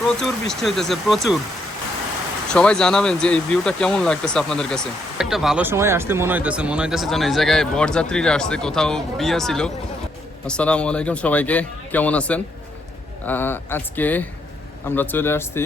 প্রচুর বৃষ্টি হইতেছে, প্রচুর। সবাই জানাবেন যে এই ভিউটা কেমন লাগতেছে আপনাদের কাছে। একটা ভালো সময় আসতে মনে হইতেছে মনে হইতেছে যেন এই জায়গায় বরযাত্রীরা আসছে, কোথাও বিয়ে ছিল। আসসালামু আলাইকুম সবাইকে, কেমন আছেন? আজকে আমরা চলে আসছি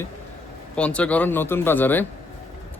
পঞ্চগড় নতুন বাজারে।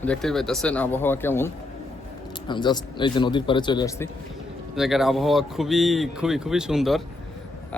দেখতেই পাইতেছেন আবহাওয়া কেমন। জাস্ট এই যে নদীর পাড়ে চলে আসছি। জায়গার আবহাওয়া খুবই খুবই খুবই সুন্দর।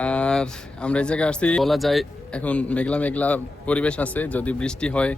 আর আমরা এই জায়গায় আসছি, বলা যায় এখন মেঘলা মেঘলা পরিবেশ আছে, যদি বৃষ্টি হয়।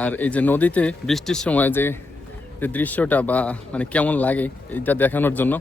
আর এই যে নদীতে বৃষ্টির সময় যে যে দৃশ্যটা বা মানে কেমন লাগে, এইটা দেখানোর জন্য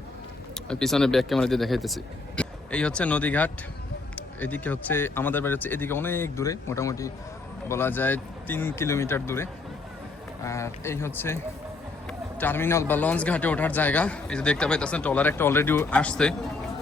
পিছনে ব্যাক ক্যামেরা দিয়ে দেখাইতেছি। এই হচ্ছে নদীঘাট। এদিকে হচ্ছে, আমাদের বাড়ি হচ্ছে এদিকে অনেক দূরে, মোটামুটি বলা যায় তিন কিলোমিটার দূরে। আর এই হচ্ছে টার্মিনাল বা লঞ্চ ঘাটে ওঠার জায়গা। এই যে দেখতে পাইতেছেন, ট্রলার একটা অলরেডি আসছে।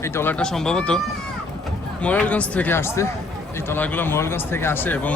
এই ট্রলারটা সম্ভবত মোরালগঞ্জ থেকে আসছে। এই ট্রলারগুলো মোরালগঞ্জ থেকে আসে এবং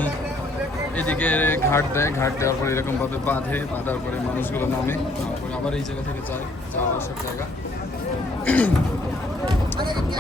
এদিকে ঘাট দেয়। ঘাট দেওয়ার পরে এরকমভাবে বাঁধে, বাঁধার পরে মানুষগুলো নামে। নামার পরে আবার এই জায়গা থেকে যায়, যাওয়া আসার জায়গা।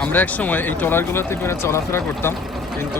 আমরা এক সময় এই ট্রলারগুলোতে করে চলাফেরা করতাম, কিন্তু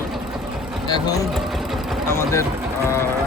এখন আমাদের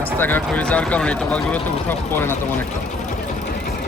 রাস্তাঘাট হয়ে যাওয়ার কারণে এই ট্রলারগুলোতে উঠা পড়ে না তেমন একটা।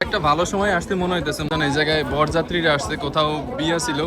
একটা ভালো সময় আসতে মনে হইতেছে মানে এই জায়গায় বরযাত্রীরা আসছে, কোথাও বিয়ে ছিল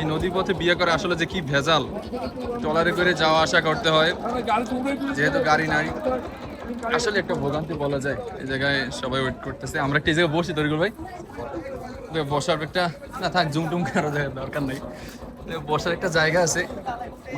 এই নদী পথে বিয়ে করে আসলে যে কি ভেজাল। ট্রলারে করে যাওয়া আসা করতে হয়, যেহেতু গাড়ি নাই। আসলে একটা ভোগান্তি বলা যায়, এই জায়গায় সবাই ওয়েট করতেছে। আমরা একটা এই জায়গায় বসি তরিকুল ভাই। বসার একটা না, থাক, জুম টুম কারও জায়গায় দরকার নেই। বসার একটা জায়গা আছে।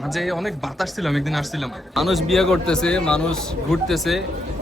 মাঝে অনেক বাতাস ছিল, আমি একদিন আসছিলাম। মানুষ বিয়ে করতেছে, মানুষ ঘুরতেছে,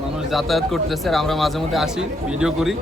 মানুষ যাতায়াত করতেছে, আর আমরা মাঝে মধ্যে আসি ভিডিও করি।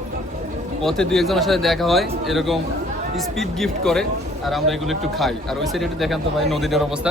পথে দুই একজনের সাথে দেখা হয়, এরকম স্পিড গিফট করে। আর আমরা এগুলো একটু খাই। আর ওই সাইডে দেখান তো ভাই নদীটার অবস্থা।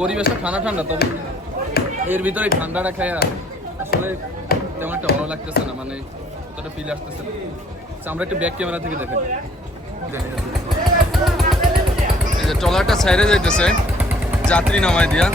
পরিবেশটা ঠান্ডা ঠান্ডা তবে এর ভিতরে ঠান্ডাটা খায় আসলে তেমন একটা ভালো লাগতেছে না মানে অতটা ফিল আসতেছে না। আচ্ছা, আমরা একটু ব্যাক ক্যামেরা থেকে দেখি এই যে ট্রলারটা ছাইরে যাইতেছে যাত্রী নামায় দিয়া।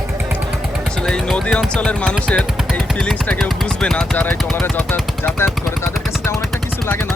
আসলে এই নদী অঞ্চলের মানুষের এই ফিলিংসটা কেউ বুঝবে না, যারা এই ট্রলারে যাতায়াত যাতায়াত করে, তাদের কাছে তেমন একটা কিছু লাগে না।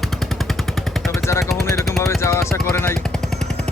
তবে যারা কখনো এরকমভাবে যাওয়া আসা করে নাই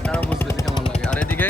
তারা বুঝবে যে কেমন লাগে। আর এদিকে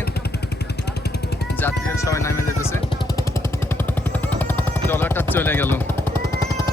যাত্রীদের সবাই নামে যেতেছে। ট্রলারটা চলে গেল।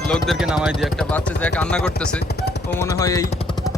লোকদেরকে নামাই দিয়ে একটা বাচ্চা যে কান্না করতেছে, ও মনে হয় এই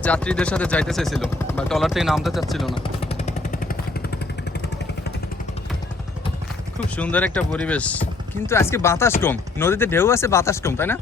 যাত্রীদের সাথে যাইতে চাইছিল, বা ট্রলার থেকে নামতে চাচ্ছিল না। খুব সুন্দর একটা পরিবেশ। কিন্তু আজকে বাতাস কম। নদীতে ঢেউ আছে, বাতাস কম, তাই না?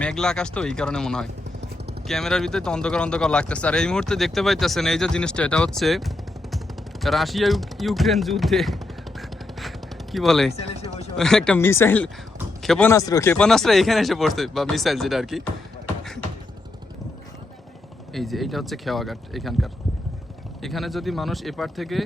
মেঘলা আকাশ তো এই কারণে মনে হয়। ক্যামেরার ভিতরে তো অন্ধকার অন্ধকার লাগতেছে। আর এই মুহূর্তে দেখতে পাইতেছেন, এই যে জিনিসটা, এটা হচ্ছে রাশিয়া ইউক্রেন যুদ্ধে কি বলে? একটা মিসাইল ক্ষেপণাস্ত্র ক্ষেপণাস্ত্র এখানে এসে পড়ছে, বা মিসাইল যেটা আর কি। এই যে, এইটা হচ্ছে খেওয়াঘাট এখানকার। এখানে যদি মানুষ এপার থেকে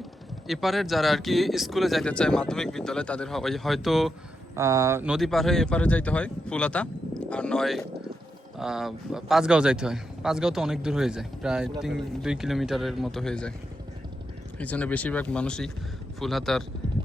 এপারের যারা আর কি স্কুলে যাইতে চায় মাধ্যমিক বিদ্যালয় তাদের হয়- হয়তো নদী পার হয়ে এপারে যাইতে হয় ফুলাতা আর নয় পাঁচগাঁও যাইতে হয়। পাঁচগাঁও তো অনেক দূর হয়ে যায় প্রায় তিন দুই কিলোমিটারের মতো হয়ে যায়। এই জন্য বেশিরভাগ মানুষই ফুলহাতার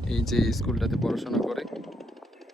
এই যে স্কুলটাতে পড়াশোনা করে।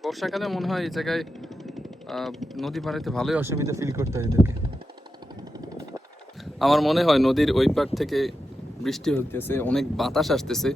বর্ষাকালে মনে হয় এই জায়গায় নদী পাড়াতে ভালোই অসুবিধা ফিল করতে হয় এদেরকে। আমার মনে হয় নদীর ওই পার থেকে বৃষ্টি হইতেছে, অনেক বাতাস আসতেছে।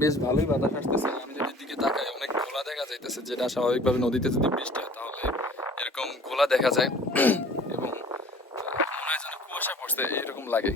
বেশ ভালোই বাতাস আসতেছে। আমি যদি দিকে তাকাই অনেক ঘোলা দেখা যাইতেছে, যেটা স্বাভাবিকভাবে নদীতে যদি বৃষ্টি হয় তাহলে এরকম ঘোলা দেখা যায়। এবং মনে হয় যেন কুয়াশা পড়ছে এইরকম লাগে।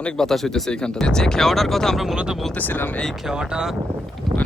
অনেক বাতাস হইতেছে এইখানটাতে। যে খেওয়াটার কথা আমরা মূলত বলতেছিলাম, এই খেওয়াটা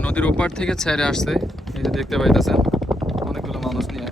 নদীর ওপার থেকে ছেড়ে আসছে। এই যে দেখতে পাইতেছেন, অনেকগুলো মানুষ নিয়ে।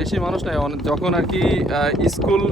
বেশি মানুষ নাই যখন আর কি স্কুল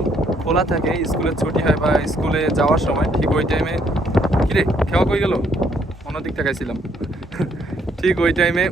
খোলা থাকে, স্কুলের ছুটি হয় বা স্কুলে যাওয়ার সময়, ঠিক ওই টাইমে কিরে, খেওয়া কই গেল? অন্য দিক তাকাইছিলাম। ঠিক ওই টাইমে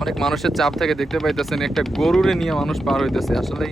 অনেক মানুষের চাপ থেকে, দেখতে পাইতেছেন একটা গরুরে নিয়ে মানুষ পার হইতেছে। আসলে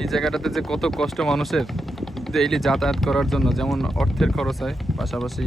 এই জায়গাটাতে যে কত কষ্ট মানুষের ডেইলি যাতায়াত করার জন্য, যেমন অর্থের খরচ হয়, পাশাপাশি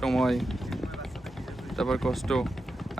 সময়, তারপর কষ্ট।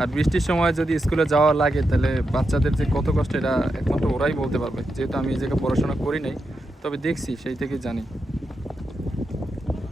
আর বৃষ্টির সময় যদি স্কুলে যাওয়া লাগে, তাহলে বাচ্চাদের যে কত কষ্ট, এটা একমাত্র ওরাই বলতে পারবে। যেহেতু আমি এই জায়গায় পড়াশোনা করি নাই, তবে দেখছি, সেই থেকে জানি।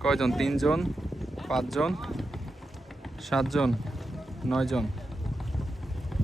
কয়জন? তিনজন? পাঁচজন? সাতজন? নয়জন?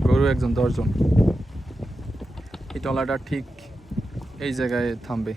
গরু একজন, দশজন? এই টলাটা ঠিক এই জায়গায় থামবে।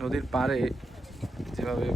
নদীর পাড়ে যেভাবে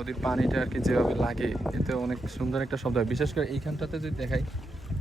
নদীর পানিটা আর কি যেভাবে লাগে, এতে অনেক সুন্দর একটা শব্দ হয়। বিশেষ করে এইখানটাতে যদি দেখাই,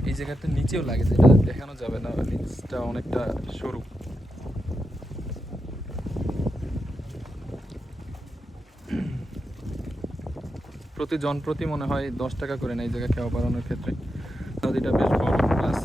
এই জায়গাটা নিচেও লাগে, যেটা দেখানো যাবে না, নিচটা অনেকটা সরু। প্রতি জন প্রতি মনে হয় দশ টাকা করে নেয় এই জায়গায় খাওয়া বাড়ানোর ক্ষেত্রে। নদীটা বেশ বড় প্লাস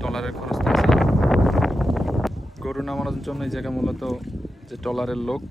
ট্রলারের খরচ আছে। গরু নামানোর জন্য এই জায়গা মূলত যে ট্রলারের লোক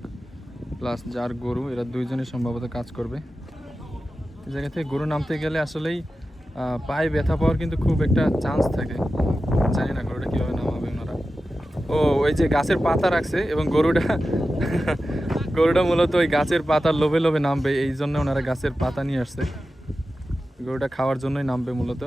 প্লাস যার গরু, এরা দুইজনই সম্ভবত কাজ করবে। এই জায়গা থেকে গরু নামতে গেলে আসলেই পায়ে ব্যথা পাওয়ার কিন্তু খুব একটা চান্স থাকে। জানি না গরুটা কীভাবে নামাবে ওনারা। ও, ওই যে গাছের পাতা রাখছে এবং গরুটা গরুটা মূলত ওই গাছের পাতার লোভে লোভে নামবে, এই জন্য ওনারা গাছের পাতা নিয়ে আসছে। গরুটা খাওয়ার জন্যই নামবে মূলত।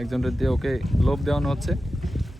একজনের দিয়ে ওকে লোভ দেওয়ানো হচ্ছে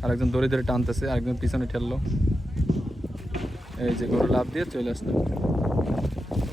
আর একজন দড়ি ধরে টানতেছে, আরেকজন পিছনে ঠেললো। এই যে গরু লাভ দিয়ে চলে আসলো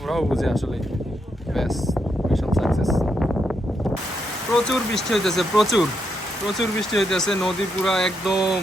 ওরাও বুঝে আসলে ব্যাস মিশন সাকসেস প্রচুর বৃষ্টি হইতেছে, প্রচুর। প্রচুর বৃষ্টি হইতেছে, নদী পুরা একদম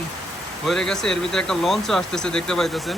হয়ে গেছে। এর ভিতরে একটা লঞ্চ আসতেছে, দেখতে পাইতেছেন।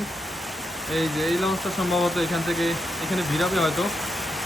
এই যে, এই লঞ্চটা সম্ভবত এখান থেকে, এখানে ভিড়াবে হয়তো,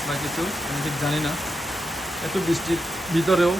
বা কিছু, আমি ঠিক জানি না। এত বৃষ্টির ভিতরেও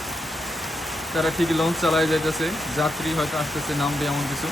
তারা ঠিক লঞ্চ চালায় যাইতেছে। যাত্রী হয়তো আসতেছে নামবে এমন কিছু।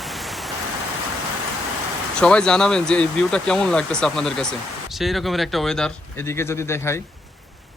সবাই জানাবেন যে এই ভিউটা কেমন লাগতেছে আপনাদের কাছে। সেই রকমের একটা ওয়েদার এদিকে যদি দেখাই,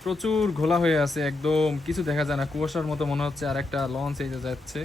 প্রচুর ঘোলা হয়ে আছে একদম, কিছু দেখা যায় না। কুয়াশার মতো মনে হচ্ছে আর একটা লঞ্চ এই যাচ্ছে।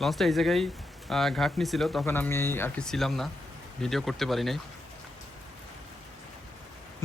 লঞ্চটা এই জায়গায় ঘাটনি ছিল, তখন আমি আর কি ছিলাম না ভিডিও করতে পারি নাই।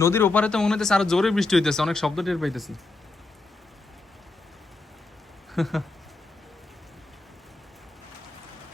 নদীর ওপারে তো মনে হচ্ছে আরও জোরে বৃষ্টি হইতেছে, অনেক শব্দ টের পাইতেছি।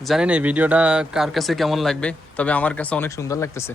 জানি না এই ভিডিওটা কার কাছে কেমন লাগবে, তবে আমার কাছে অনেক সুন্দর লাগতেছে।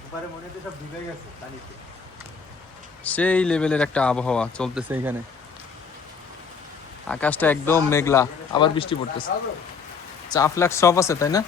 সেই লেভেলের একটা আবহাওয়া চলতেছে এখানে। আকাশটা একদম মেঘলা, আবার বৃষ্টি পড়তেছে। চা ফ্লাক্স সব আছে, তাই না?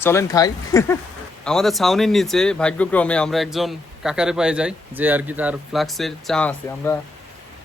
চলেন খাই। আমাদের ছাউনির নিচে ভাগ্যক্রমে আমরা একজন কাকারে পায়ে যাই, যে আর কি তার ফ্লাক্সের চা আছে। আমরা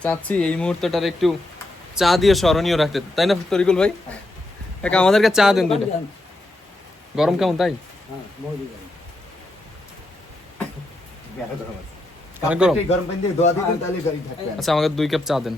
চাচ্ছি এই মুহূর্তটার একটু চা দিয়ে স্মরণীয় রাখতে। তাই না, তরিকুল ভাই? একা আমাদেরকে চা দেন দুটো গরম কেমন তাই? থাকবে না। আচ্ছা আমাকে দুই কাপ চা দেন।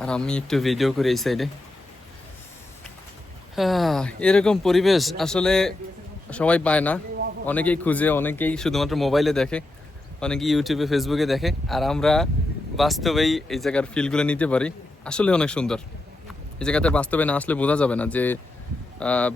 আর আমি একটু ভিডিও করি এই সাইডে এরকম পরিবেশ আসলে সবাই পায় না। অনেকেই খুঁজে অনেকেই শুধুমাত্র মোবাইলে দেখে অনেকে ইউটিউবে ফেসবুকে দেখে। আর আমরা বাস্তবেই এই জায়গার ফিলগুলো নিতে পারি। আসলে অনেক সুন্দর। এই জায়গাতে বাস্তবে না আসলে বোঝা যাবে না যে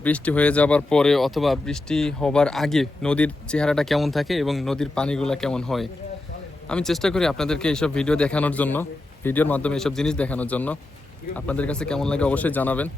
বৃষ্টি হয়ে যাবার পরে অথবা বৃষ্টি হবার আগে নদীর চেহারাটা কেমন থাকে এবং নদীর পানিগুলো কেমন হয়? আমি চেষ্টা করি আপনাদেরকে এইসব ভিডিও দেখানোর জন্য, ভিডিওর মাধ্যমে এইসব জিনিস দেখানোর জন্য। আপনাদের কাছে কেমন লাগে অবশ্যই জানাবেন।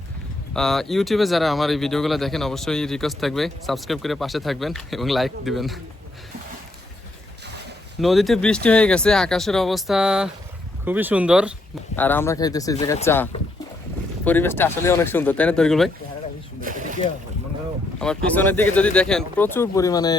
ইউটিউবে যারা আমার এই ভিডিওগুলো দেখেন অবশ্যই রিকোয়েস্ট থাকবে সাবস্ক্রাইব করে পাশে থাকবেন এবং লাইক দিবেন। নদীতে বৃষ্টি হয়ে গেছে, আকাশের অবস্থা খুবই সুন্দর। আর আমরা খাইতেছি এই জায়গায় চা। পরিবেশটা আসলে অনেক সুন্দর, তাই না তরিকুল ভাই চেহারাটা বেশ সুন্দর। এদিকে মনে করো আমার পিছনের দিকে যদি দেখেন প্রচুর পরিমাণে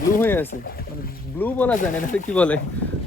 ব্লু হয়ে আছে। মানে ব্লু বলা যায় না কি বলে?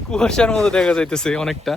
কুয়াশার মতো দেখা যাইতেছে অনেকটা।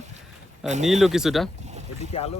নীলও কিছুটা। আলো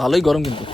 ভালোই গরম কিন্তু।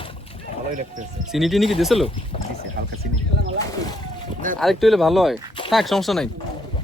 ভালোই লাগতেছে। চিনি টিনি কি দিয়েছিল দিছে হালকা চিনি। আরেকটু হলে ভালো হয়। থাক সমস্যা নাই।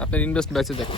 আপনার ইনভেস্ট বেঁচে যাক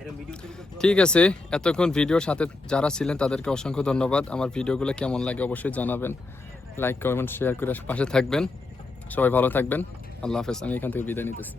এরকম ভিডিও তৈরি করতে ঠিক আছে, এতক্ষণ ভিডিওর সাথে যারা ছিলেন তাদেরকে অসংখ্য ধন্যবাদ। আমার ভিডিওগুলো কেমন লাগে অবশ্যই জানাবেন। লাইক কমেন্ট শেয়ার করে পাশে থাকবেন। সবাই ভালো থাকবেন। আল্লাহ হাফেজ, আমি এখান থেকে বিদায় নিতেছি।